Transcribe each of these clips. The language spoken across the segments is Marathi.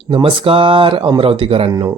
नमस्कार अमरावतीकरांनो.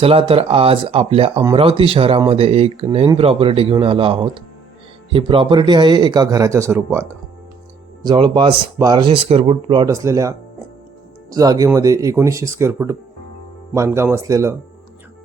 चला तर आज आपल्या अमरावती शहरामध्ये एक नवीन प्रॉपर्टी घेऊन आलो आहोत. ही प्रॉपर्टी आहे एका घराच्या स्वरूपात. जवळपास बाराशे स्क्वेअर फूट प्लॉट असलेल्या जागेमध्ये एकोणीसशे स्क्वेअर फूट बांधकाम असलेलं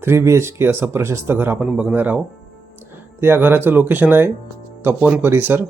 थ्री बी एच के असं प्रशस्त घर आपण बघणार आहोत. तर या घराचं लोकेशन आहे तपोवन परिसर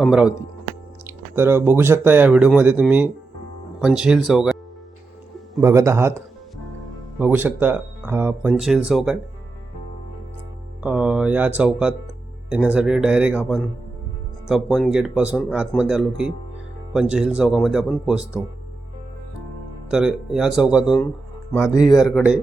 अमरावती. तर बघू शकता या व्हिडिओमध्ये तुम्ही पंचशील चौक आहे. बघत आहात. बघू शकता हा पंचशील चौक आहे. या चौकात येण्यासाठी डायरेक्ट आपण तपन गेटपासून आतमध्ये आलो की पंचशील चौकामध्ये आपण पोचतो तर या चौकातून माधवी विहारकडे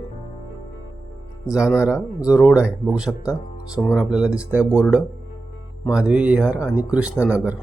जाणारा जो रोड आहे बघू शकता. समोर आपल्याला दिसत आहे बोर्ड माधवी विहार आणि कृष्णनगर.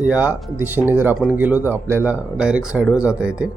या दिशेने जर आपण गेलो तर आपल्याला डायरेक्ट साईडवर जाता येते.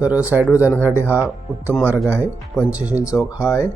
तर साईडवर जाण्यासाठी हा उत्तम मार्ग आहे. पंचशील चौक हा आहे.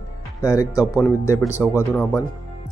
डायरेक्ट तपोवन विद्यापीठ चौकातून आपण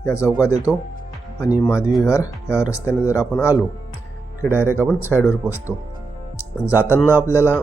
या चौकात येतो आणि माधवी विहार या रस्त्याने जर आपण आलो की डायरेक्ट आपण साईडवर पोचतो जाताना आपल्याला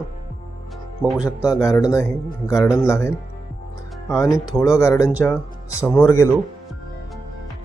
बघू शकता गार्डन आहे. गार्डन लागेल. आणि थोडं गार्डनच्या समोर गेलो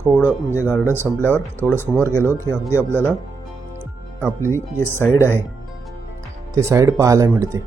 थोडं म्हणजे गार्डन संपल्यावर थोडं समोर गेलो की अगदी आपल्याला आपली जी साईड आहे ते साईड पाहायला मिळते.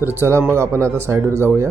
तर चला मग आपण आता साईडवर जाऊया.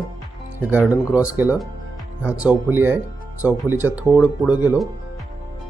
हे गार्डन क्रॉस केलं. हा चौफुली आहे. चौफुलीच्या थोडं पुढं गेलो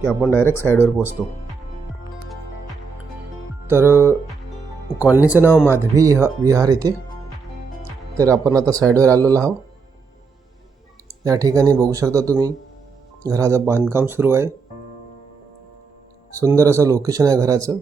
की आपण डायरेक्ट साईडवर पोचतो तर कॉलनीचं नाव माधवी विहा विहार येते. तर आपण आता साईडवर आलेलो आहोत. या ठिकाणी बघू शकता तुम्ही घराचं बांधकाम सुरू आहे. सुंदर असं लोकेशन आहे घराचं.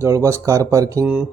जवळपास कार पार्किंग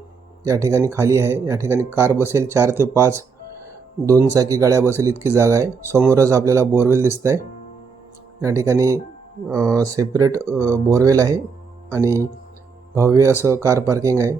या ठिकाणी खाली आहे. या ठिकाणी कार बसेल चार ते पाच दोन चाकी गाड्या बसेल इतकी जागा आहे. समोरच आपल्याला बोरवेल दिसत आहे या ठिकाणी सेपरेट बोरवेल आहे आणि भव्य असं कार पार्किंग आहे.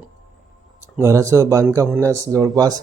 घराचं बांधकाम होण्यास जवळपास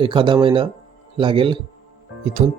एखादा महिना लागेल इथून.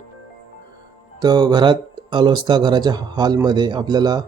तर घरात आलो असता घराच्या हॉलमध्ये आपल्याला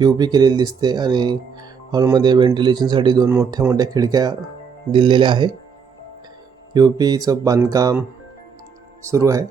पी ओ पी केलेली दिसते आणि हॉलमध्ये व्हेंटिलेशनसाठी दोन मोठ्या मोठ्या खिडक्या दिलेल्या आहे. पी ओ पीचं बांधकाम सुरू आहे.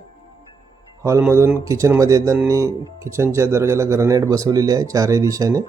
हॉलमधून किचनमध्ये येताना किचनच्या दरवाजाला ग्रॅनाईट बसवलेली आहे चारही दिशाने.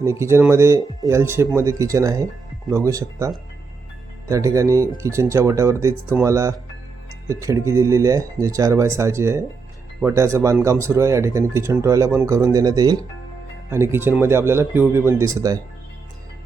आणि किचनमध्ये एल शेपमध्ये किचन आहे बघू शकता. त्या ठिकाणी किचनच्या वट्यावरतीच तुम्हाला एक खिडकी दिलेली आहे जे चार बाय सहाची आहे. वट्याचं बांधकाम सुरू आहे या ठिकाणी किचन टॉयला पण करून देण्यात येईल. आणि किचनमध्ये आपल्याला पी ओ पी पण दिसत आहे.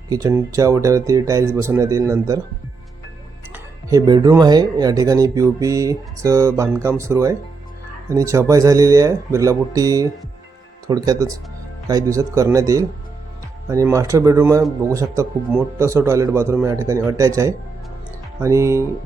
किचनच्या ओट्यावरती टाईल्स बसवण्यात येईल नंतर. हे बेडरूम आहे. या ठिकाणी पी ओ पीचं बांधकाम सुरू आहे. आणि छपाई झालेली आहे. बिर्लापुट्टी थोडक्यातच काही दिवसात करण्यात येईल. आणि मास्टर बेडरूम आहे. बघू शकता खूप मोठं असं टॉयलेट बाथरूम या ठिकाणी अटॅच आहे. आणि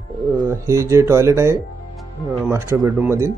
हे जे टॉयलेट आहे मास्टर बेडरूममधील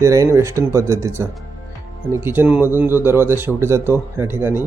ते राहीन वेस्टर्न पद्धतीचं. आणि किचनमधून जो दरवाजा शेवटी जातो या ठिकाणी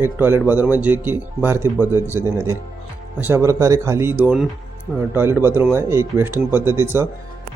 एक टॉयलेट बाथरूम आहे जे की भारतीय पद्धतीचं देण्यात येईल. अशा प्रकारे खाली दोन टॉयलेट बाथरूम आहे एक वेस्टर्न पद्धतीचं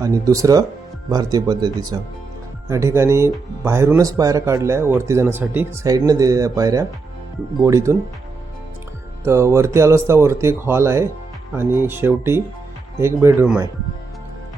आणि दुसरं भारतीय पद्धतीचं. या ठिकाणी बाहेरूनच पायऱ्या काढल्या आहे वरती जाण्यासाठी साईडनं दिलेल्या पायऱ्या बोडीतून. तर वरती आलो असता वरती एक हॉल आहे आणि शेवटी एक बेडरूम आहे.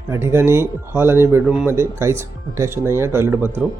या ठिकाणी हॉल आणि बेडरूममध्ये काहीच अटॅच नाही आहे टॉयलेट बाथरूम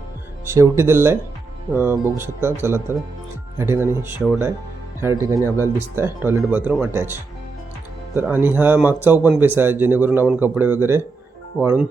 शेवटी दिलेला आहे बघू शकता चला तर. ह्या ठिकाणी शेवट आहे. ह्या ठिकाणी आपल्याला दिसत आहे टॉयलेट बाथरूम अटॅच तर आणि हा मागचा ओपन बेस आहे जेणेकरून आपण कपडे वगैरे वाळून